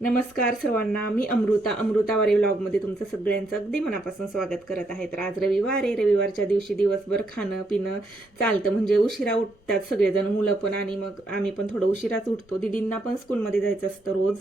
नमस्कार सर्वांना मी अमृता अमृतावारी व्लॉगमध्ये तुमचं सगळ्यांचं अगदी मनापासून स्वागत करत आहे तर आज रविवार आहे रविवारच्या दिवशी दिवसभर खाणं पिणं चालतं. म्हणजे उशिरा उठतात सगळेजण मुलं पण आणि मग आम्ही पण थोडं उशिराच उठतो. दिदींना पण स्कूलमध्ये जायचं असतं रोज.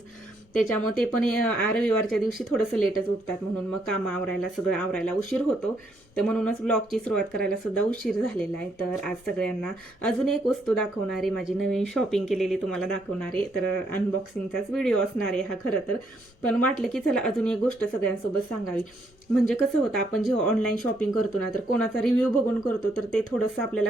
त्याच्यामुळे ते पण रविवारच्या दिवशी थोडंसं लेटच उठतात. म्हणून मग कामं आवरायला सगळं आवरायला उशीर होतो. तर म्हणूनच ब्लॉगची सुरुवात करायला सुद्धा उशीर झालेला आहे. तर आज सगळ्यांना अजून एक वस्तू दाखवणारे माझी नवीन शॉपिंग केलेली तुम्हाला दाखवणारे तर अनबॉक्सिंगचाच व्हिडिओ असणार आहे. हा खरं तर. पण वाटलं की चला अजून एक गोष्ट सगळ्यांसोबत सांगावी. म्हणजे कसं होतं आपण जेव्हा ऑनलाईन शॉपिंग करतो ना तर कोणाचा रिव्ह्यू बघून करतो तर ते थोडंसं आपल्याला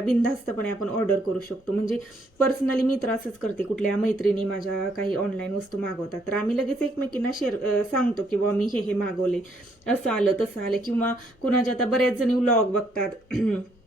बिनधास्तपणे आपण ऑर्डर करू शकतो. म्हणजे पर्सनली मी तर असंच करते कुठल्या मैत्रिणी माझ्या काही ऑनलाईन वस्तू मागवतात तर आम्ही लगेच एकमेकींना शेअर सांगतो की बुवा मी हे हे मागवले. असं आलं तसं आलं. किंवा कुणाच्या आता बऱ्याच जणी व्लॉग बघतात.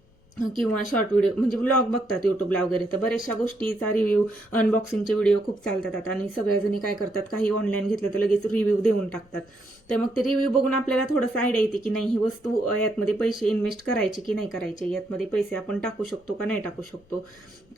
किंवा शॉर्ट व्हिडिओ म्हणजे ब्लॉग बघतात युट्यूबला वगैरे. तर बऱ्याचशा गोष्टीचा रिव्ह्यू अनबॉक्सिंगचे व्हिडिओ खूप चालतात आता. आणि सगळ्याजणी काय करतात काही ऑनलाईन घेतलं तर लगेच रिव्ह्यू देऊन टाकतात. तर मग ते रिव्ह्यू बघून आपल्याला थोडंसं आयडिया येते की नाही ही वस्तू यातमध्ये पैसे इन्व्हेस्ट करायचे की नाही करायचे? यातमध्ये पैसे आपण टाकू शकतो का नाही टाकू शकतो?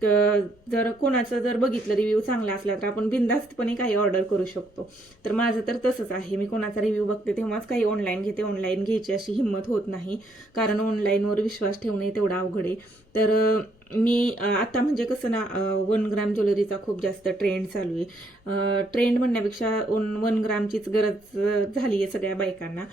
क- जर कोणाचं जर बघितलं रिव्ह्यू चांगला असला तर आपण बिनधास्तपणे काही ऑर्डर करू शकतो. तर माझं तर तसंच आहे. मी कोणाचा रिव्ह्यू बघते तेव्हाच काही ऑनलाईन घेते. ऑनलाईन घ्यायची अशी हिंमत होत नाही. कारण ऑनलाईनवर विश्वास ठेवणे तेवढा अवघड आहे. तर मी आत्ता आता म्हणजे कसं ना वन ग्राम ज्वेलरीचा खूप जास्त ट्रेंड चालू आहे. ट्रेंड म्हणण्यापेक्षा वन वन ग्रामचीच गरज झाली आहे सगळ्या बायकांना.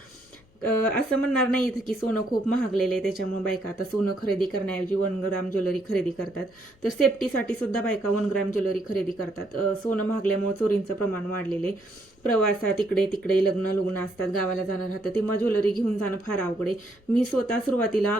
असं म्हणणार नाही इथं की सोनं खूप महागलेलं आहे त्याच्यामुळे बायका आता सोनं खरेदी करण्याऐवजी वन ग्राम ज्वेलरी खरेदी करतात. तर सेफ्टीसाठी सुद्धा बायका वन ग्राम ज्वेलरी खरेदी करतात. सोनं महागल्यामुळे चोरींचं प्रमाण वाढलेलं आहे. प्रवासात इकडे तिकडे लग्न लग्न असतात गावाला जाणं राहतं तेव्हा ज्वेलरी घेऊन जाणं फार अवघड आहे. मी स्वतः सुरुवातीला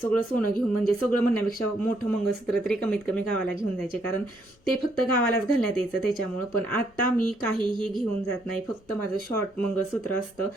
सगळं सोनं घेऊन म्हणजे सगळं म्हणण्यापेक्षा मोठं मंगळसूत्र तरी कमीत कमी गावाला घेऊन जायचे कारण ते फक्त गावालाच घालण्यात यायचं त्याच्यामुळं. पण आत्ता मी काहीही घेऊन जात नाही फक्त माझं शॉर्ट मंगळसूत्र असतं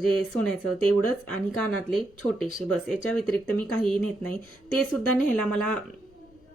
जे सोन्याचं तेवढंच आणि कानातले छोटेसे बस. याच्या व्यतिरिक्त मी काहीही नेत नाही. ते सुद्धा न्यायला मला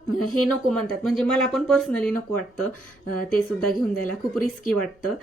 हे नको म्हणतात. म्हणजे मला पण पर्सनली नको वाटतं. ते सुद्धा घेऊन जायला खूप रिस्की वाटतं.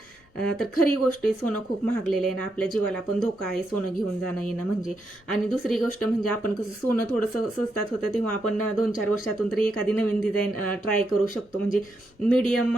तर खरी गोष्ट आहे सोनं खूप महागलेलं आहे ना. आपल्या जीवाला पण धोका आहे सोनं घेऊन जाणं येणं म्हणजे. आणि दुसरी गोष्ट म्हणजे आपण कसं सोनं थोडंसं स्वस्तात होतं तेव्हा आपण दोन चार वर्षातून तरी एखादी नवीन डिझाईन ट्राय करू शकतो. म्हणजे मीडियम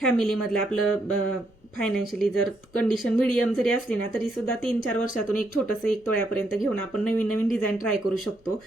फॅमिलीमधलं आपलं फायनान्शियली जर कंडिशन मिडियम जरी असली ना तरी सुद्धा तीन चार वर्षातून एक छोटंसं एक तोळ्यापर्यंत घेऊन आपण नवीन नवीन डिझाईन ट्राय करू शकतो.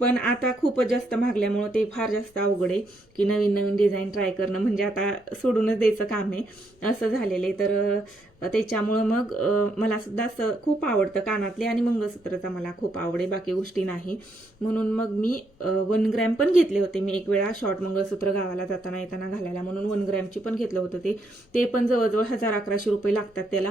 पण आता खूपच जास्त मागल्यामुळं ते फार जास्त अवघड आहे की नवीन नवीन डिझाईन ट्राय करणं. म्हणजे आता सोडूनच द्यायचं काम आहे. असं झालेलं आहे. तर त्याच्यामुळं मग मला सुद्धा असं खूप आवडतं कानातले आणि मंगळसूत्राचा मला खूप आवड आहे बाकी गोष्टी नाही. म्हणून मग मी वन ग्रॅम पण घेतले होते. मी एक वेळा शॉर्ट मंगळसूत्र गावाला जाताना येताना घालायला म्हणून वन ग्रॅमची पण घेतलं होतं ते. ते पण जवळजवळ हजार अकराशे रुपये लागतात त्याला.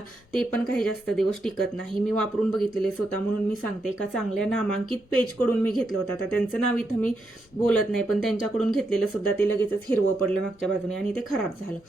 ते पण काही जास्त दिवस टिकत नाही. मी वापरून बघितलेले स्वतः म्हणून मी सांगते. एका चांगल्या नामांकित पेजकडून मी घेतलं होतं. आता त्यांचं नाव इथं मी बोलत नाही पण त्यांच्याकडून घेतलेलं सुद्धा ते लगेचच हिरवं पडलं मागच्या बाजूने आणि ते खराब झालं.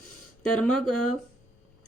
तर मग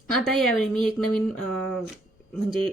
आता यावेळी मी एक नवीन म्हणजे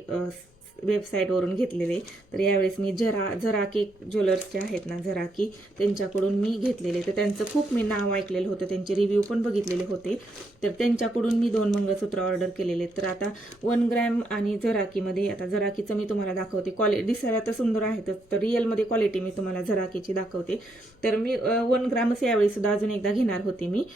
वेबसाईटवरून घेतलेले. तर यावेळेस मी जरा जराकी ज्वेलर्स जे आहेत ना जराकी त्यांच्याकडून मी घेतलेले. तर त्यांचं खूप मी नाव ऐकलेलं होतं. त्यांचे रिव्ह्यू पण बघितलेले होते. तर त्यांच्याकडून मी दोन मंगळसूत्र ऑर्डर केलेले. तर आता वन ग्रॅम आणि जराकीमध्ये आता जराकीचं मी तुम्हाला दाखवते. क्वालिटी दिसायला तर सुंदर आहेतच तर रिअलमध्ये क्वालिटी मी तुम्हाला जराकीची दाखवते. तर मी वन ग्रॅमच यावेळी सुद्धा अजून एकदा घेणार होते मी.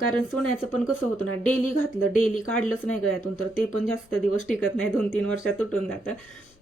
कारण सोन्याचं पण कसं होतं ना डेली घातलं डेली काढलंच नाही गळ्यातून तर ते पण जास्त दिवस टिकत नाही. दोन तीन वर्षात तुटून जातं.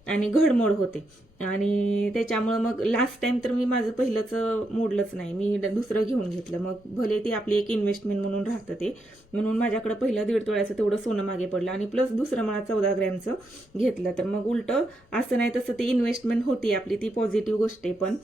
आणि घडमोड होते. आणि त्याच्यामुळं मग लास्ट टाइम तर मी माझं पहिलंच मोडलंच नाही. मी ड- दुसरं घेऊन घेतलं. मग भले ती आपली एक इन्व्हेस्टमेंट म्हणून राहतं ते म्हणून माझ्याकडे पहिलं दीड तोळ्याचं तेवढं सोनं मागे पडलं आणि प्लस दुसरं मला चौदा ग्रॅमचं घेतलं. तर मग उलटं असं नाही तसं ती इन्व्हेस्टमेंट होती आपली ती पॉझिटिव्ह गोष्ट आहे. पण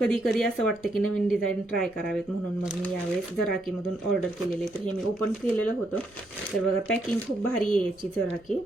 कधी कधी असं वाटतं की नवीन डिझाईन ट्राय करावेत म्हणून मग मी यावेळेस जराकीमधून ऑर्डर केलेले. तर हे मी ओपन केलेलं होतं. तर बघा पॅकिंग खूप भारी आहे याची जराकी.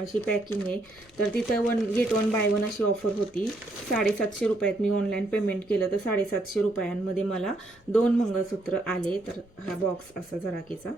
अशी पॅकिंग आहे. तर तिथं one get one buy one अशी ऑफर होती. साडेसातशे रुपयात मी ऑनलाईन पेमेंट केलं. तर साडेसातशे रुपयांमध्ये मला दोन मंगळसूत्र आले. तर हा बॉक्स असा जराकीचा.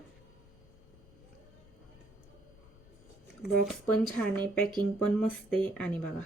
बॉक्स पण छान आहे. पॅकिंग पण मस्त आहे. आणि बघा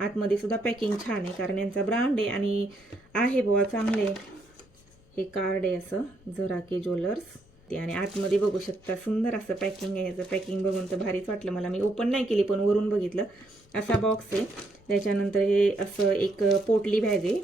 आतमध्ये सुद्धा पॅकिंग छान आहे. कारण यांचा ब्रँड आहे आणि आहे बुवा चांगले हे कार्ड आहे असं. जराके ज्वेलर्स ते आणि आतमध्ये बघू शकता सुंदर असं पॅकिंग आहे. याचं पॅकिंग बघून तर भारीच वाटलं मला. मी ओपन नाही केली पण वरून बघितलं. असा बॉक्स आहे. त्याच्यानंतर हे असं एक पोटली बॅग आहे.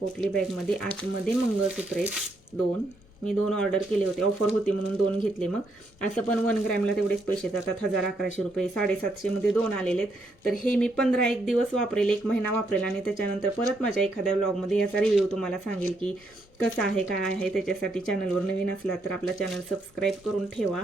पोटली बॅगमध्ये आतमध्ये मंगळसूत्र आहेत. दोन. मी दोन ऑर्डर केले होते. ऑफर होते म्हणून दोन घेतले मग. असं पण वन ग्रॅमला तेवढेच पैसे जातात. हजार अकराशे रुपये साडेसातशेमध्ये दोन आलेले आहेत तर हे मी पंधरा एक दिवस वापरेल एक महिना वापरेल आणि त्याच्यानंतर परत माझ्या एखाद्या व्लॉगमध्ये याचा रिव्ह्यू तुम्हाला सांगेल की कसं आहे काय आहे. त्याच्यासाठी चॅनलवर नवीन असला तर आपला चॅनल सबस्क्राईब करून ठेवा.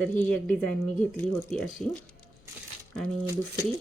तर ही एक डिझाईन मी घेतली होती अशी. आणि दुसरी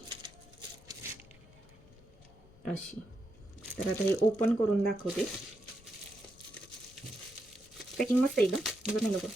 अशी. तर आता हे ओपन करून दाखवते. पॅकिंग मस्त आहे एकदम बघत नाही लवकर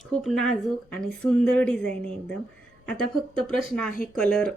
खूप नाजूक आणि सुंदर डिझाईन आहे एकदम. आता फक्त प्रश्न आहे कलर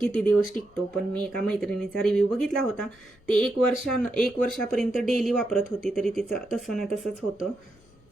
किती दिवस टिकतो? पण मी एका मैत्रिणीचा रिव्ह्यू बघितला होता. ते एक वर्षान एक वर्षापर्यंत डेली वापरत होती तरी तिचं तसं ना तसंच होतं.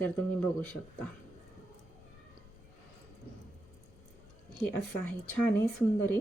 तर तुम्ही बघू शकता. हे असं आहे. छान आहे सुंदर आहे.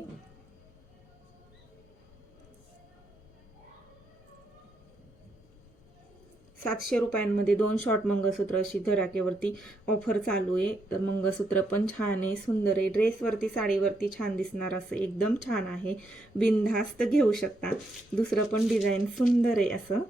सातशे रुपयांमध्ये दोन शॉर्ट मंगळसूत्र अशी धडाक्यावरती ऑफर चालू आहे. तर मंगळसूत्र पण छान आहे सुंदर आहे. ड्रेसवरती साडीवरती छान दिसणार असं एकदम छान आहे. बिनधास्त घेऊ शकता. दुसरं पण डिझाईन सुंदर आहे असं.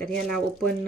तर याला ओपन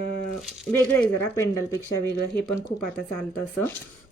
वेगळं आहे जरा पेंडलपेक्षा वेगळं. हे पण खूप आता चालतं असं.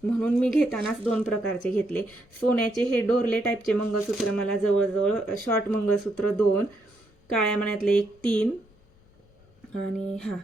म्हणून मी घेतानाच दोन प्रकारचे घेतले. सोन्याचे हे डोरले टाईपचे मंगळसूत्र मला जवळजवळ शॉर्ट मंगळसूत्र दोन काळ्या मण्यातले एक तीन आणि हां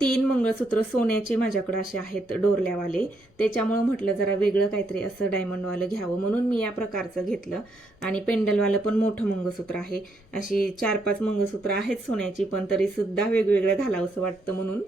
तीन मंगळसूत्र सोन्याचे माझ्याकडे असे आहेत डोरल्यावाले. त्याच्यामुळं म्हटलं जरा वेगळं काहीतरी असं डायमंडवालं घ्यावं म्हणून मी या प्रकारचं घेतलं. आणि पेंडलवालं पण मोठं मंगळसूत्र आहे. अशी चार पाच मंगळसूत्र आहेत सोन्याची पण तरीसुद्धा वेगवेगळं घालावंसं वाटतं म्हणून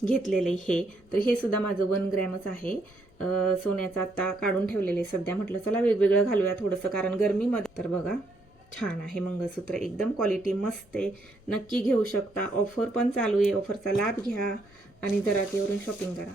घेतलेलं आहे हे. तर हे सुद्धा माझं वन ग्रॅमच आहे. सोन्याचं आता काढून ठेवलेले सध्या म्हटलं चला वेगवेगळं घालूया थोडंसं कारण गरमीमध्ये तर बघा छान आहे मंगळसूत्र. एकदम क्वालिटी मस्त आहे. नक्की घेऊ शकता. ऑफर पण चालू आहे. ऑफरचा लाभ घ्या आणि जरा तेवरून शॉपिंग करा.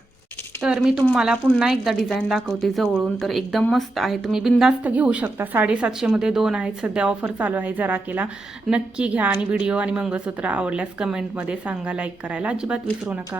तर मी तुम्हाला पुन्हा एकदा डिझाईन दाखवते जवळून. तर एकदम मस्त आहे. तुम्ही बिंदास्त घेऊ शकता. साडेसातशेमध्ये दोन आहेत. सध्या ऑफर चालू आहे जरा केला नक्की घ्या आणि व्हिडिओ आणि मंगळसूत्र आवडल्यास कमेंटमध्ये सांगा लाईक करायला अजिबात विसरू नका.